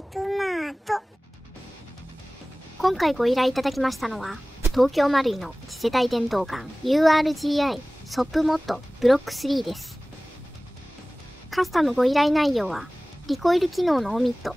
テクマート今回ご依頼いただきましたのは、東京マルイの次世代電動ガン URGI ソップモットブロック3です。カスタムご依頼内容は、リコイル機能のオミット、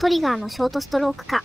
トリガーのショートストローク化、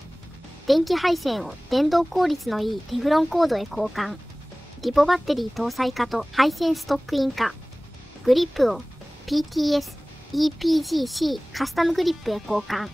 電気配線を電動効率のいいテフロンコードへ交換、リポバッテリー搭載化と配線ストックイン化、グリップを PTS、EPGC カスタムグリップへ交換、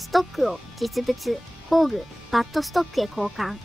ストックを実物、工具、バットストックへ交換。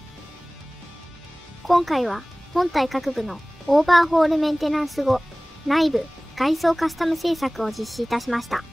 今回は本体各部のオーバーホールメンテナンス後、内部、外装カスタム製作を実施いたしました。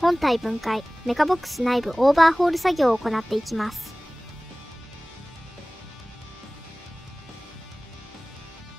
本体分解、メカボックス内部オーバーホール作業を行っていきます。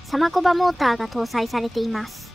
サマコバモーターが搭載されています。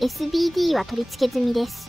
SBD は取り付け済みです。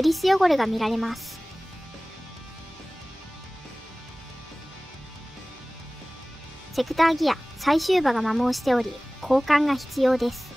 グリス汚れが見られます。セクターギア最終場が摩耗しており、交換が必要です。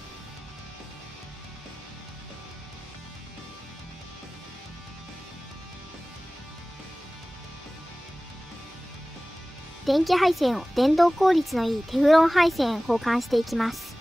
電気配線を電動効率のいいテフロン配線へ交換していきます。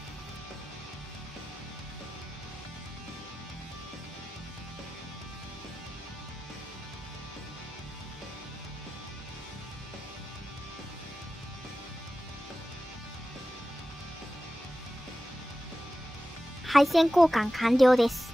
配線交換完了です。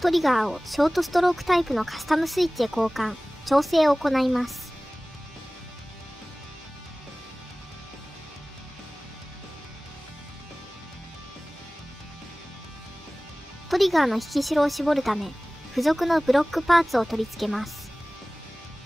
トリガーをショートストロークタイプのカスタムスイッチへ交換、調整を行います。トリガーの引き代を絞るため、付属のブロックパーツを取り付けます。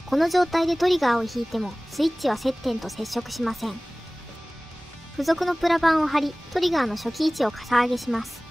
この状態でトリガーを引いてもスイッチは接点と接触しません。付属のプラ板を貼り、トリガーの初期位置をかさ上げします。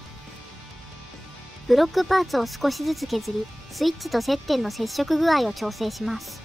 ブロックパーツを少しずつ削り、スイッチと接点の接触具合を調整します。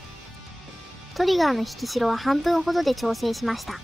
トリガーの引き代は半分ほどで調整しました。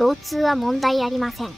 導通は問題ありません。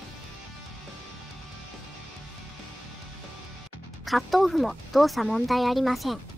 カットオフも動作問題ありません。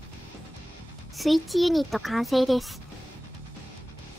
スイッチユニット完成です。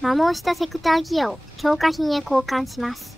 摩耗したセクターギアを強化品へ交換します。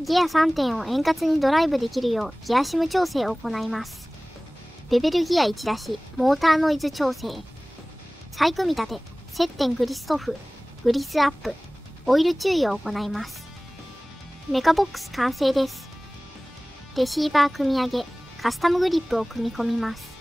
ギア3点を円滑にドライブできるようギアシム調整を行います。ベベルギア1出し、モーターノイズ調整。再組み立て、接点グリストフ、グリスアップ、オイル注油を行います。メカボックス完成です。レシーバー組み上げ、カスタムグリップを組み込みます。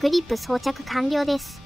グリップ装着完了です。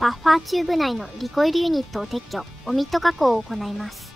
バッファーチューブ内のリコイルユニットを撤去、オミット加工を行います。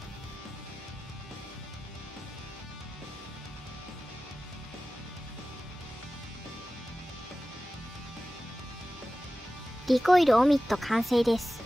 リコイルオミット完成です。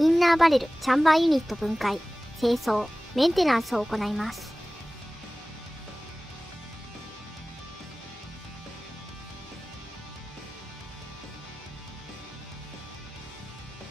インナーバレル、チャンバーユニット分解、清掃、メンテナンスを行います。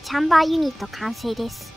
チャンバーユニット完成です。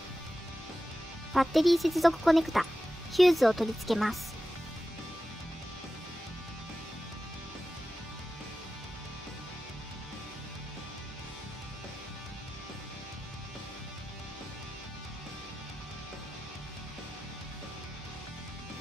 バッテリー接続コネクタ、ヒューズを取り付けます。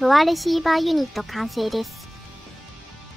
ロアレシーバーユニット完成です。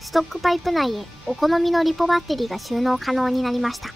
ストックパイプ内へお好みのリポバッテリーが収納可能になりました。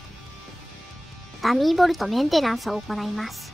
ダミーボルトメンテナンスを行います。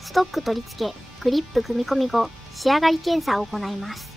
ストック取り付け、グリップ組み込み後、仕上がり検査を行います。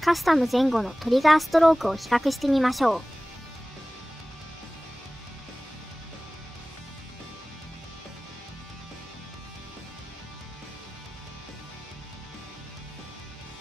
カスタム前後のトリガーストロークを比較してみましょう。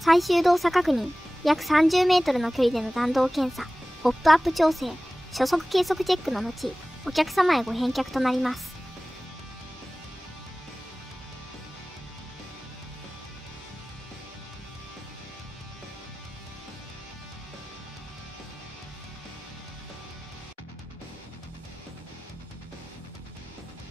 最終動作確認、約 30m の距離での弾道検査、ポップアップ調整、初速計測チェックの後、お客様へご返却となります。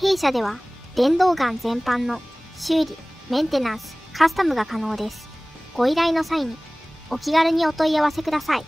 弊社では電動ガン全般の修理、メンテナンス、カスタムが可能です。ご依頼の際にお気軽にお問い合わせください。